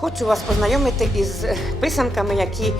Хочу вас познайомити із писанками, які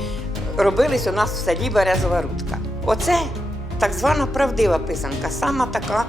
робились у нас в селі Березова Рудка. Оце так звана правдива писанка, сама така,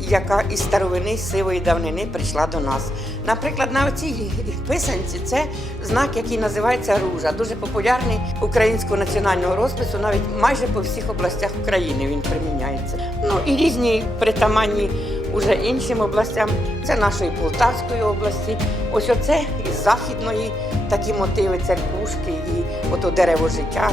яка із старовини сивої давнини прийшла до нас. Наприклад, на цій писанці це знак, який називається ружа, дуже популярний українського національного розпису, навіть майже по всіх областях України він приміняється. Ну і різні притаманні уже іншим областям. Це нашої Полтавської області. Ось оце із західної такі мотиви, церквушки і ото дерево життя.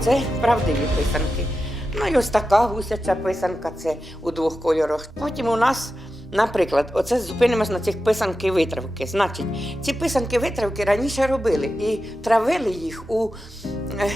Це правдиві писанки. Ну і ось така гусяча писанка, це у двох кольорах. Потім у нас. Наприклад, оце зупинимось на цих писанки витравки. Значить, ці писанки витравки раніше робили і травили їх у е,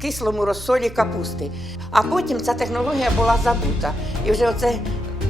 кислому розсолі капусти. А потім ця технологія була забута. І вже оце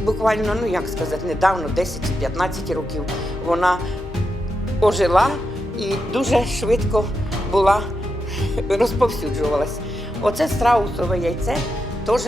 буквально, ну як сказати, недавно, 10-15 років, вона ожила і дуже швидко була розповсюджувалась. Оце страусове яйце теж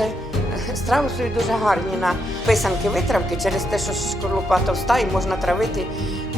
страусові дуже гарні на писанки витравки через те, що шкорлупа товста і можна травити.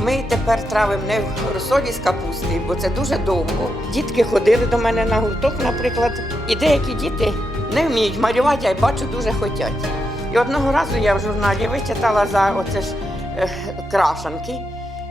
Ми тепер травимо не в розсолі з капусти, бо це дуже довго. Дітки ходили до мене на гурток, наприклад, і деякі діти не вміють малювати, а й бачу, дуже хочуть. І одного разу я в журналі вичитала за оце ж е, крашанки,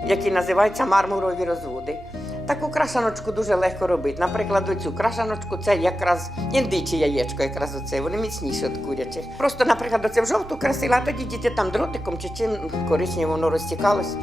які називаються мармурові розводи. Таку крашаночку дуже легко робити. Наприклад, оцю крашаночку це якраз індиче яєчко, якраз оце, вони міцніші від курячих. Просто, наприклад, оце в жовту красили, а тоді діти там дротиком чи чим коричневе воно розтікалось.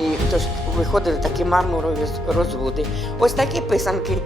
І тож виходили такі мармурові розводи. Ось такі писанки.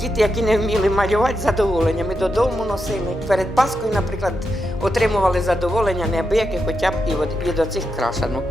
Діти, які не вміли малювати, з задоволеннями додому носили. Перед Паскою, наприклад, отримували задоволення неабияке хоча б і від оцих крашанок.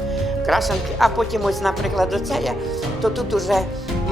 Крашанки. А потім, ось, наприклад, оця я, то тут уже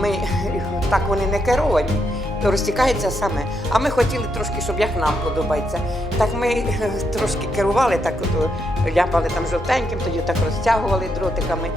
ми так вони не керовані, то розтікається саме. А ми хотіли трошки, щоб як нам подобається. Так ми е, трошки керували, так от, ляпали там жовтеньким, тоді так розтягували дротиками.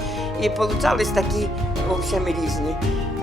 І получались такі, в общем, різні,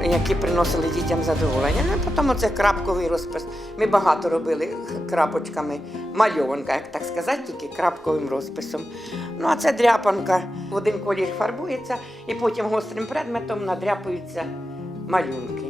які приносили дітям задоволення. Ну, і потім оце крапковий розпис. Ми багато робили крапочками, мальованка, як так сказати, тільки крапковим розписом. Ну, а це дряпанка. В один колір фарбується, і потім гострим предметом надряпуються Malhunk.